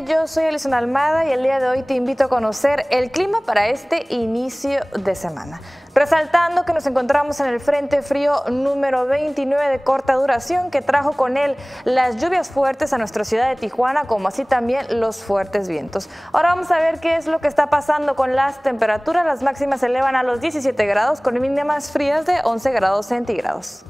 yo soy Alison Almada y el día de hoy te invito a conocer el clima para este inicio de semana. Resaltando que nos encontramos en el Frente Frío número 29 de corta duración que trajo con él las lluvias fuertes a nuestra ciudad de Tijuana, como así también los fuertes vientos. Ahora vamos a ver qué es lo que está pasando con las temperaturas. Las máximas se elevan a los 17 grados con mínimas frías de 11 grados centígrados.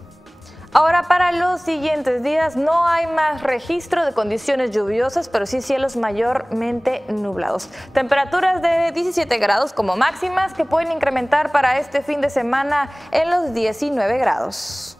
Ahora para los siguientes días no hay más registro de condiciones lluviosas, pero sí cielos mayormente nublados. Temperaturas de 17 grados como máximas que pueden incrementar para este fin de semana en los 19 grados.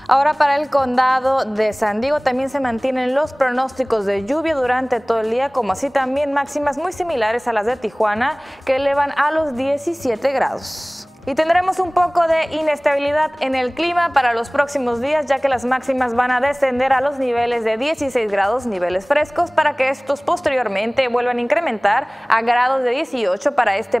Ahora para el condado de San Diego también se mantienen los pronósticos de lluvia durante todo el día, como así también máximas muy similares a las de Tijuana, que elevan a los 17 grados. Y tendremos un poco de inestabilidad en el clima para los próximos días, ya que las máximas van a descender a los niveles de 16 grados, niveles frescos, para que estos posteriormente vuelvan a incrementar a grados de 18 para este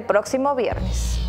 próximo viernes.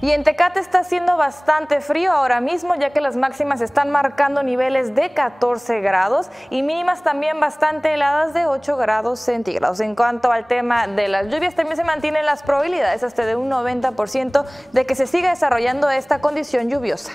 Y en Tecate está haciendo bastante frío ahora mismo, ya que las máximas están marcando niveles de 14 grados y mínimas también bastante heladas de 8 grados centígrados. En cuanto al tema de las lluvias, también se mantienen las probabilidades hasta de un 90% de que se siga desarrollando esta condición lluviosa.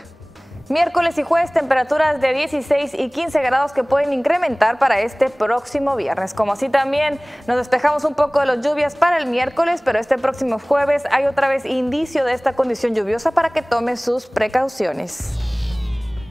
Miércoles y jueves temperaturas de 16 y 15 grados que pueden incrementar para este próximo viernes. Como así también nos despejamos un poco de las lluvias para el miércoles, pero este próximo jueves hay otra vez indicio de esta condición lluviosa para que tome sus precauciones.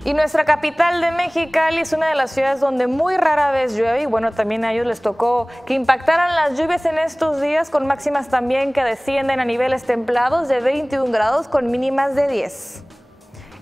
Y nuestra capital de Mexicali es una de las ciudades donde muy rara vez llueve y bueno, también a ellos les tocó que impactaran las lluvias en estos días con máximas también que descienden a niveles templados de 21 grados con mínimas de 10.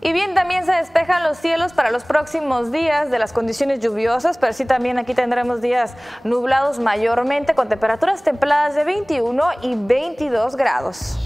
Y bien, también se despejan los cielos para los próximos días de las condiciones lluviosas, pero sí también aquí tendremos días nublados mayormente con temperaturas templadas de 21 y 22 grados.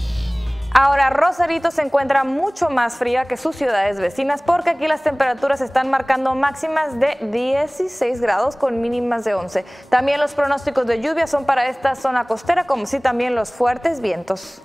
Ahora, Rosarito se encuentra mucho más fría que sus ciudades vecinas porque aquí las temperaturas están marcando máximas de 16 grados con mínimas de 11. También los pronósticos de lluvia son para esta zona costera como sí también los fuertes vientos.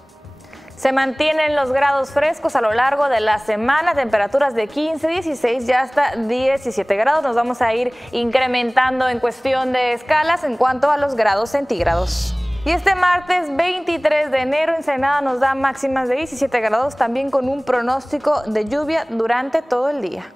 Se mantienen los grados frescos a lo largo de la semana, temperaturas de 15, 16 y hasta 17 grados. Nos vamos a ir incrementando en cuestión de escalas en cuanto a los grados centígrados. Y este martes 23 de enero Ensenada nos da máximas de 17 grados también con un pronóstico de lluvia durante todo el día.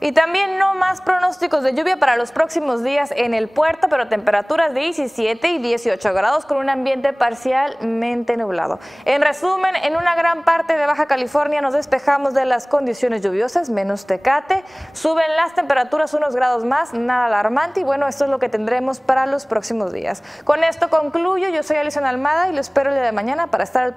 Y también no más pronósticos de lluvia para los próximos días en el puerto, pero temperaturas de 17 y 18 grados con un ambiente parcialmente nublado. En resumen, en una gran parte de Baja California nos despejamos de las condiciones lluviosas, menos Tecate. Suben las temperaturas unos grados más, nada alarmante y bueno, esto es lo que tendremos para los próximos días. Con esto concluyo, yo soy Alison Almada y lo espero el día de mañana para estar al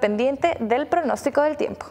pendiente del pronóstico del tiempo.